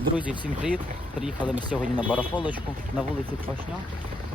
Друзі, всім привіт! Приїхали ми сьогодні на барахолочку на вулиці Квашня,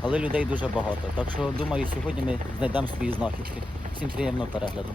але людей дуже багато. Так що думаю, сьогодні ми знайдемо свої знахідки. Всім приємного перегляду.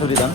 Добрий день.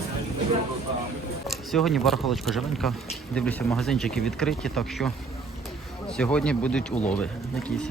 Сьогодні барахолочка живенька. Дивлюся, магазинчики відкриті, так що сьогодні будуть улови якісь.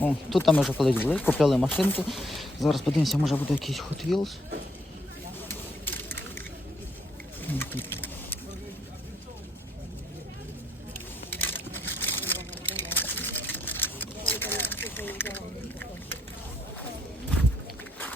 О, тут там ми вже колись були, купляли машинки. Зараз подивимося, може буде якийсь Hot Wheels.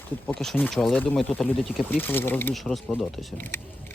Тут поки що нічого, але я думаю, тут люди тільки приїхали, зараз більше розкладатися.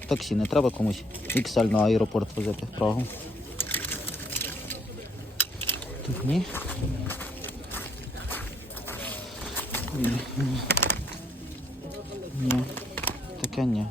Таксі не треба комусь на аеропорт возити в Прагу. Тут ні. Ні. Ні. Таке ні.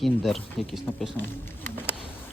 Кіндер якийсь написано.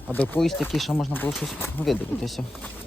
Аби поїзд такий, що можна було щось видивитися.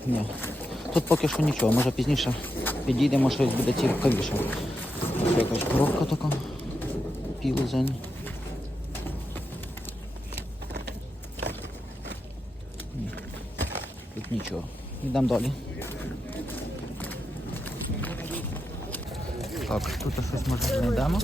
Ні. Тут поки що нічого, може пізніше підійдемо, щось буде цікавіше. Ось якась коробка така. Пілзень. Тут нічого. Йдемо далі. Так, тут щось може знайдемо.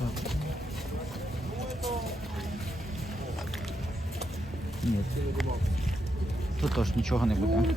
Так, так. Ні. Тут теж нічого не буде.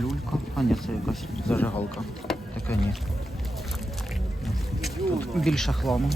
Люлька. А ні, це якась зажигалка. Така ні. Тут більше хламу.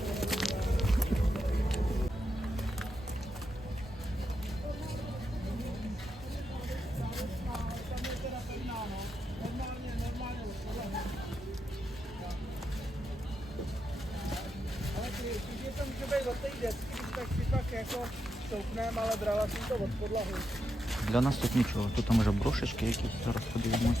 нічого. Тут може брошечки якісь, зараз подивимося.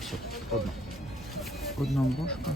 Все, одна. Одна брошка.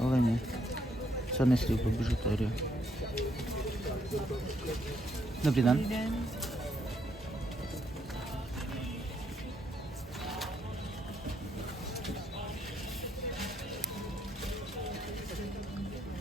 Але ні. Це не срібло, біжутерія. Добрий день.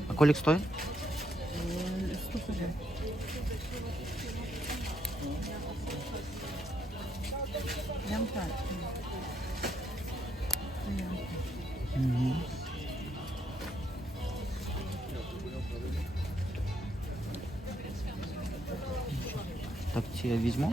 А колік стоїть? Угу. Так, ці я візьму.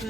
Це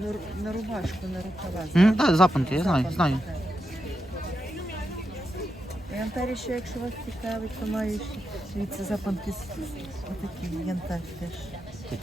на, на рубашку, на рукава. М, да, запанки, я знаю, знаю. Янтарі ще, якщо вас цікавить, то маю ще дивіться, запанки з отакі янтар теж.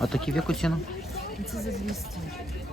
А такі в яку ціну? Це за 200.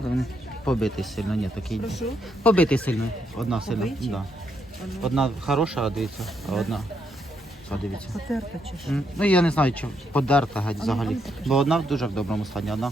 Вони Побитий сильно, ні, такий. Прошу. Побитий сильно. Одна сильно. Побиті? Да. Одна хороша, а дивіться, а одна. А дивіться. Потерта чи що? М, Ну я не знаю, чи подерта геть ну, взагалі. ну. Бо одна в дуже в доброму стані, одна.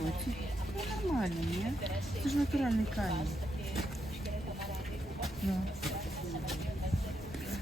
Ну, Нормальні, ні? Це ж натуральний камінь.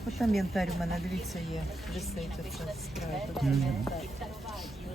От там янтарь у мене, дивіться, є. Висить оце справа. Мгм.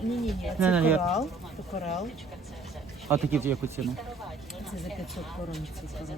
Ні, ні, ні, Не, це не, я- корал. Це корал. А такі в яку ціну? Це за 500 корон ці корал.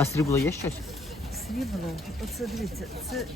А срібло є щось? Срібло, оце дивіться, це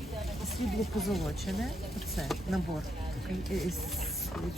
срібло позолочене, оце набор.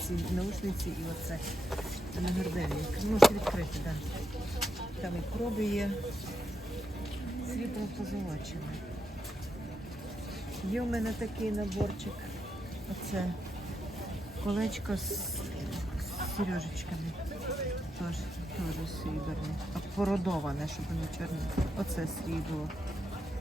Ці наушниці і оце на гардеві. Можете відкрити, так. Там і проби є. Срібло позолочене. Є у мене такий наборчик. Оце колечко з сережечками. Тож, теж сріберне. А породоване, щоб не чорне. Оце срібло.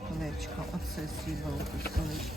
колечко. Оце срібло колечко.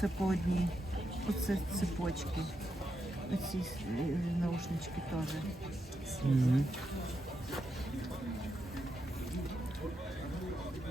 Це по одній. Оце цепочки. Оці е, наушнички теж. Угу.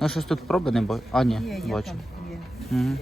Ну, щось тут проби не бачу. А, ні, Є, є бачу. там, є. Угу.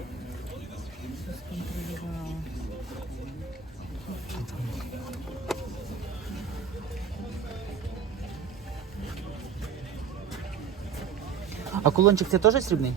А кулончик це теж срібний?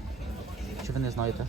Чи ви не знаєте?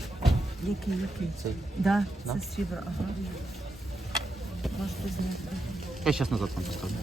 Який, який? Цей. Да, Да? це срібло, ага. Можете зняти. Я зараз назад вам поставлю.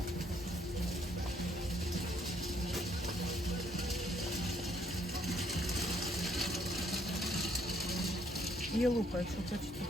Є лупа, якщо хочете.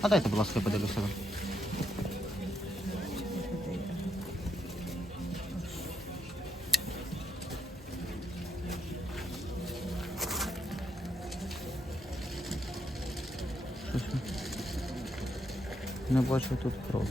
А дайте, будь ласка, я подивлюся. Не бачу тут проби.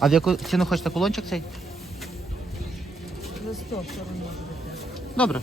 А в яку ціну хочете кулончик цей? За 100 все одно буде. Добре,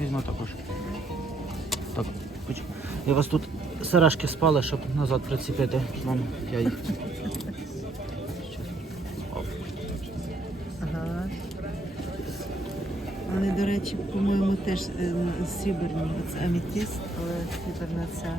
візьму також. Так. Я вас тут сережки спали, щоб назад прицепити. Вам я їх. Щас. Оп. Ага. Вони, до речі, по-моєму, теж е, сріберні. Це аметист, але сріберна ця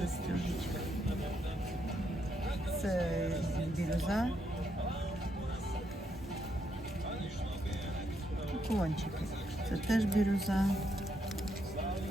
застежечка. Це бірюза. Кончики. Це теж бірюза.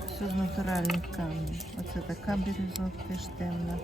Все з натуральних камнів. Оце така бірюза, теж темна.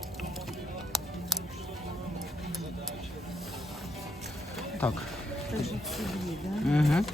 Так. Теж ці дві, так? Угу.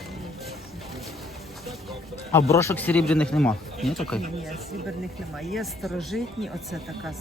А брошок серебряних нема. Ні, такий? Ні, сріберних немає. Є старожитні, оце така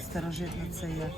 старожитна це є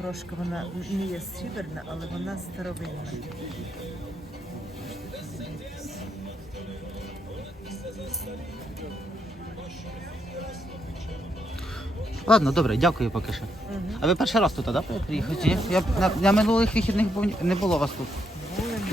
брошка. Вона не є сріберна, але вона старовинна. Ладно, добре, дякую поки що. Угу. А ви перший раз тут, так, да, приїхали? Я на, на минулих вихідних був, не було вас тут.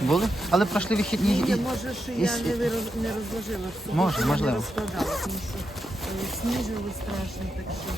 Були? Але пройшли вихідні. Ні, і- може, що і я не, вироз- не розложила. все. Може, можливо. Не розкладала, тому що е, сніжило страшно, так що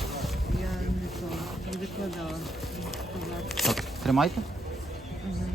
я не, то, не викладала. Так, тримайте. Мгм,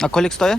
А колік стоїть?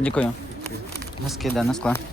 Дякую. Носки, де на склад.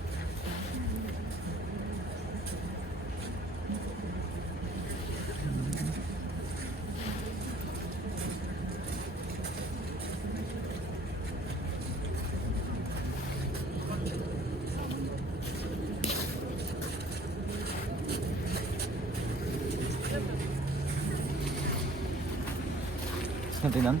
Добрий день.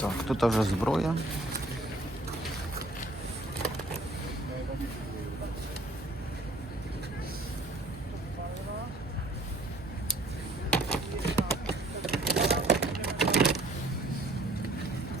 Так, тут вже зброя.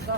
Za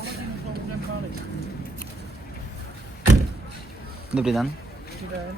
hodinu good.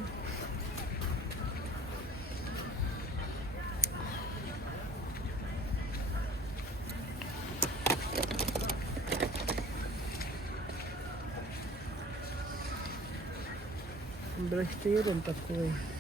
Blechtieren, that's cool.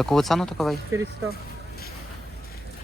Яку ціну таковий? 400.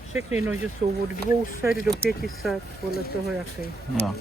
Všechny nože jsou od 200 do 500, podle toho jaký. Jo.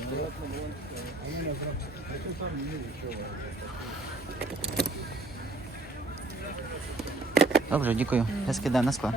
Добре, дякую. Я скидаю на склад.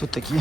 Тут такі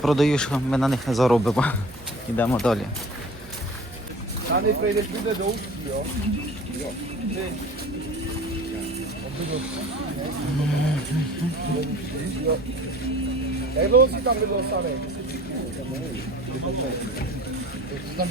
продають, що ми на них не заробимо. Йдемо далі.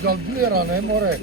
Tam dílera, ne Morek?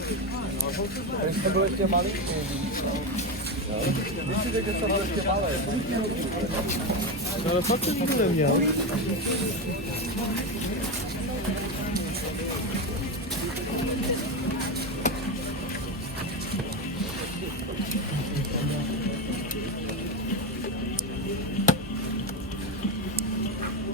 Když jste byl ještě malinký. Ale pak to nikdo neměl.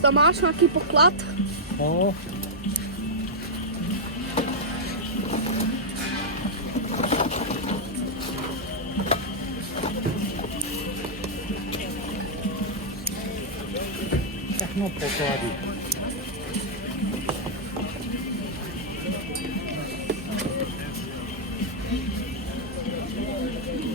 Tam máš nějaký poklad? No, no pecado.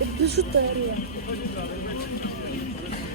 É bijuteria.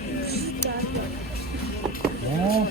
Bijuteria. Ó.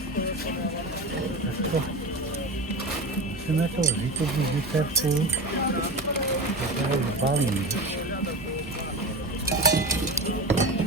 Isso não é tão de bijuteria. Isso é balinho.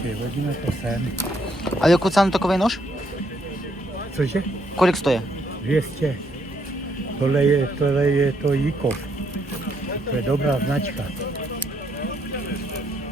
Hodíme to sem. А яку ціну таковий нож? Cože? Колік стоїть? 200. Tohle je, tohle je to Jikov. To je dobrá značka.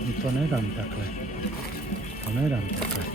No to nedám takhle. To nedám takhle. Kam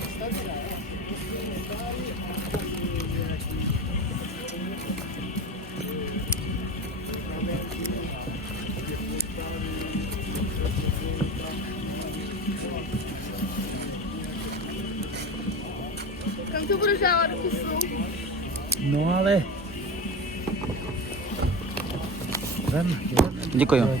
Дякую.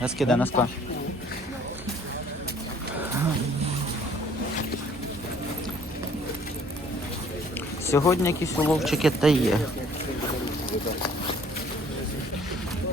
Я скидаю на склад. Сьогодні якісь уловчики та є.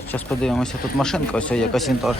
Зараз подивимося, тут машинка ось якась інтор.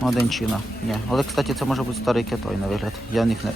Один чина. Ні. Але, кстати, це може бути старий китой на вигляд. Я в них не.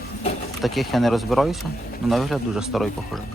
Таких я не розбираюся, але на вигляд дуже старий похожий.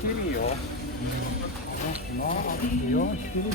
Jsou čtyři, jo? Jo, čtyři.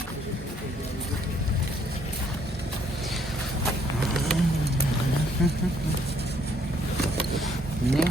Ні.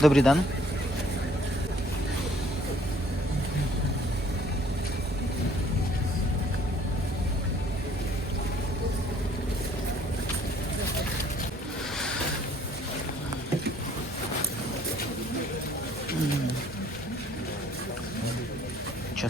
Добрий день.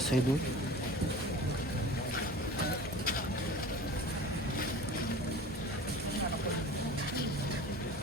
Часи йдуть.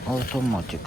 Автоматик.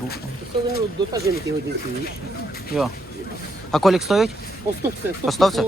Рука. dotažený ty hodinky, víš? Jo. А колік стоїть? Po stovce,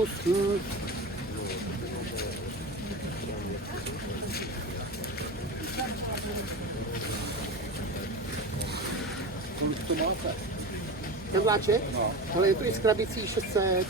hm, No. Ale je to i s krabicí 600.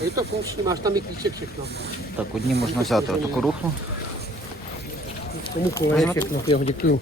Je to funkční, máš tam i klíček všechno. Так, одні можна взяти отаку рухлу. Tomu kole všechno, jo, děkuju.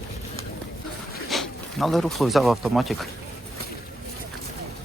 Але русло взяв автоматик.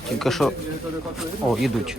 Тільки що. О, ідуть.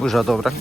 Уже добре.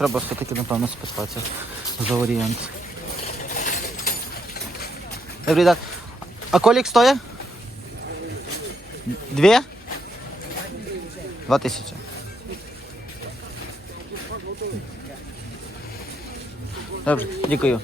Треба все-таки, напевно, спитатися за орієнт. Добрий день. А колік стоїть? Дві? Два тисячі. Добре, дякую.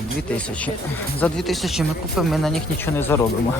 Дві тисячі. За дві тисячі ми купимо, ми на них нічого не заробимо.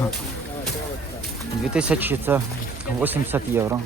Дві тисячі це 80 євро.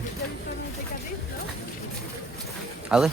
Але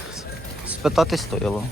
спитати стоїло.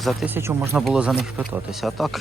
За тисячу можна було за них питатися. А так,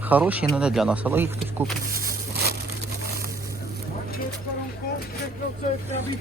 хороші, ну не для нас, але їх хтось купить.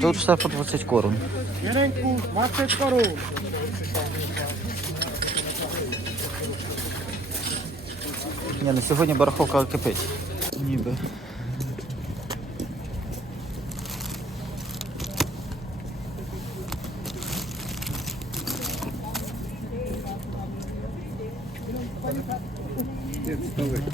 Тут все по 20 корун. 20 korun. Ні, на сьогодні бараховка кипить. Ніби.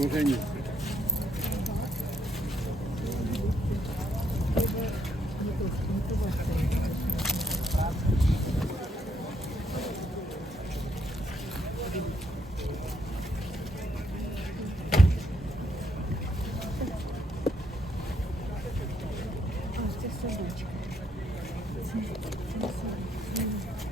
Нічого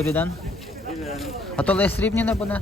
Добрий день. А то лише срібні не буде?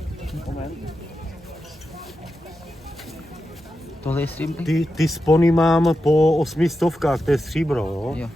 То лише срібні? Ty, ty spony mám po osmi stovkách, to je stříbro, jo? Jo.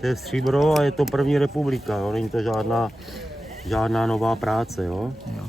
To je stříbro a je to první republika, jo? Není to žádná, žádná nová práce, jo? Jo.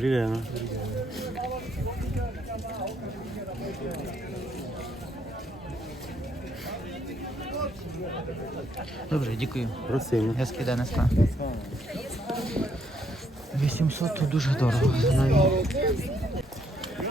Dobrý den. Добре, дякую. Prosím. Hezký den dneska. 800 тут дуже дорого. Навіть.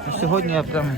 Ну, Сьогодні я прям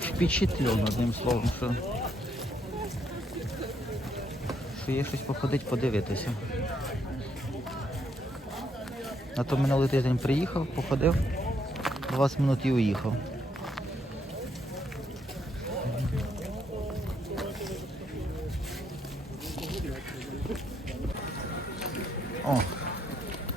впечатлен одним словом, що, що є щось походити, подивитися. А то минулий тиждень приїхав, походив, 20 минут і уїхав. О,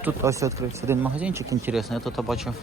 тут ось відкрився один магазинчик інтересний, я тут бачив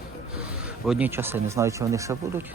в одні часи, не знаю, чи вони ще будуть.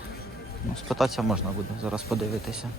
Ну, спитатися можна буде, зараз подивитися.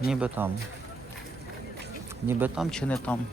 Ніби там. Ніби там чи не там.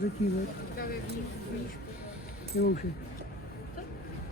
Řetízek. Jo, už je.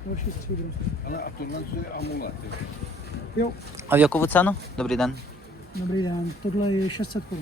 Další stříbro. Ale a tohle je amulet. Jo, А в яку ви ціну? Добрий день. Dobrý den, tohle je 600 Kč.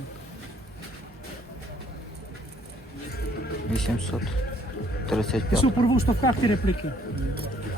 835. Ty jsou po dvou stovkách ty repliky.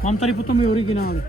Mám tady potom i originály.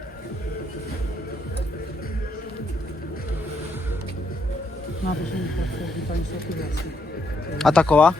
A taková?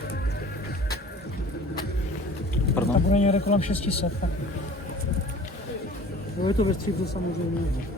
Pardon. Ta bude někde kolem 600. Jo, je to ve stříbru samozřejmě.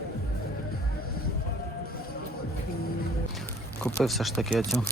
Купив все ж таки цю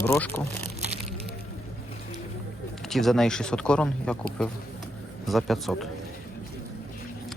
брошку. Хотів за неї 600 корон, я купив за 500.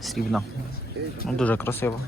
Срібна. Ну, дуже красиво.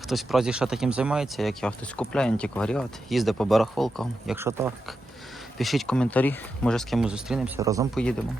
Хтось в Празі ще таким займається, як я, хтось купляє антикваріат, їздить по барахолкам. Якщо так, пишіть коментарі, може з кимось зустрінемося, разом поїдемо.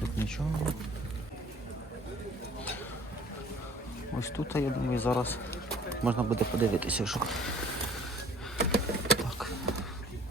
Тут нічого. Ось тут, я думаю, зараз можна буде подивитися, що. Так.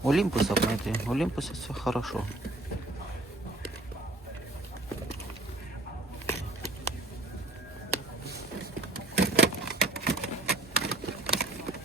Олімпуса знайти. Олімпуса це хорошо.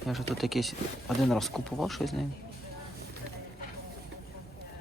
Я вже тут якийсь один раз купував щось з ним.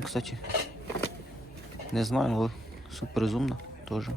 Кстати, не знаю, але суперзумно теж.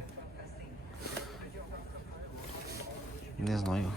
Не знаю.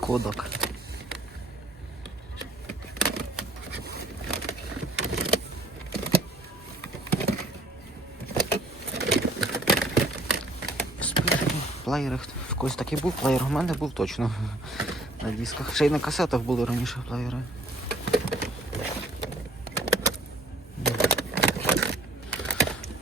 Кодак. Спишки. В когось такий був плеєр, у мене був точно на дисках. Ще й на касетах були раніше плеєри.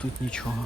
Тут нічого.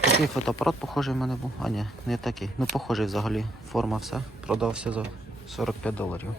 Такий фотоапарат похожий в мене був. А ні, не такий. Ну похожий взагалі. Форма все. Продався за 45 доларів.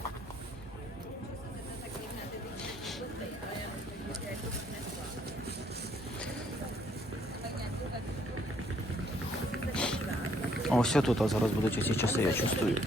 Ось тут зараз будуть ці часи, я чувствую.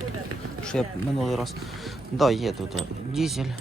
Що я минулий раз. Да, є тут а, дізель.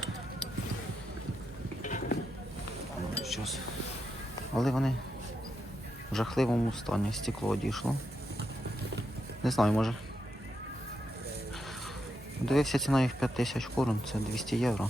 Щас. Але вони в жахливому стані. Стекло одійшло. Не знаю, може. Дивився ціна їх 5 тисяч корон, це 200 євро.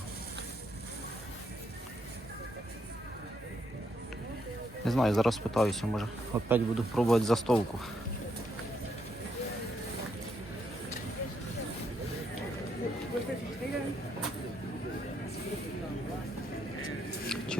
Не знаю, зараз питаюся, може. Опять буду пробувати застовку.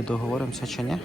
Договоримося, чи ні?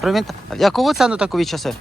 Привіт. А Яку ціну такові часи?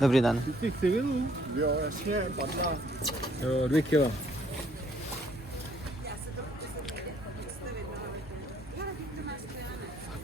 Добрий день. Ty chci vilu? Jo, jasně, 15. Jo, dvě kilo.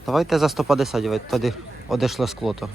Давайте за 150 давайте, тоді одійшло скло то.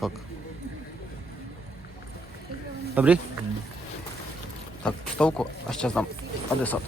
Так. Добрі? Так, стовку, а ще нам 50.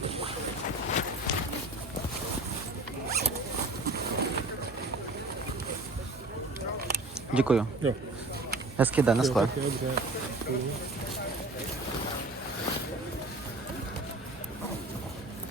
Дякую. Jo. Hezký den, naschle.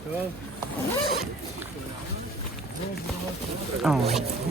Dobře. О,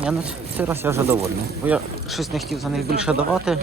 я на цей раз я вже довольний. Бо я щось не хотів за них більше давати.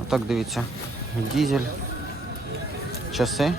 А так дивіться. Дізель. Часи.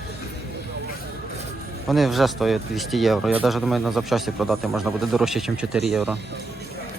Вони вже стоять 200 євро. Я навіть думаю, на запчасті продати можна буде дорожче, ніж 4 євро.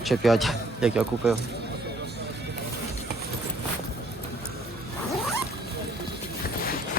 Чи 5, як я купив.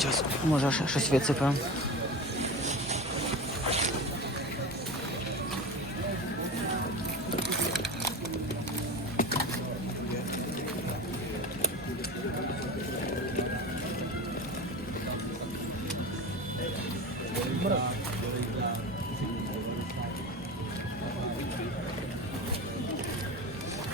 Зараз, може, щось вицепимо.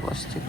Пластик.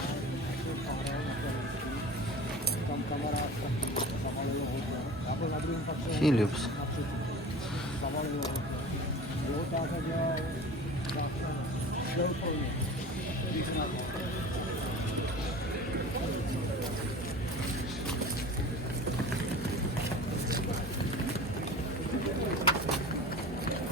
Philips.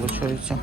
놓쳐야죠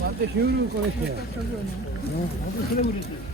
완전 기울을 꺼냈어요. 응? 완전 그래 버렸어요.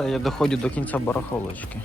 Уже я доходжу до кінця барахолочки.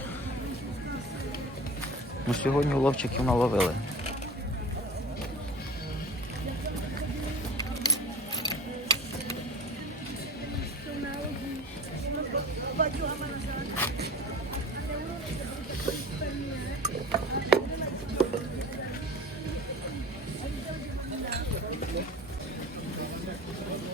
Ну, сьогодні ловчиків наловили.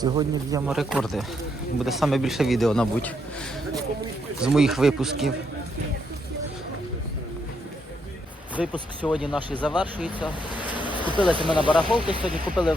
Сьогодні б'ємо рекорди. Буде саме більше відео, мабуть, з моїх випусків. Випуск сьогодні наш завершується. Купилися ми на барахолки сьогодні, купили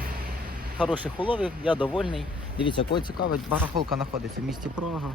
хороших уловів, я довольний. Дивіться, кого цікавить, барахолка знаходиться в місті Прага.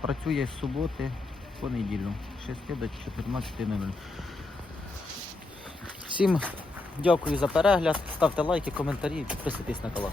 Працює з суботи по неділю, з 6 до 14.00. Всім дякую за перегляд, ставте лайки, коментарі, підписуйтесь на канал.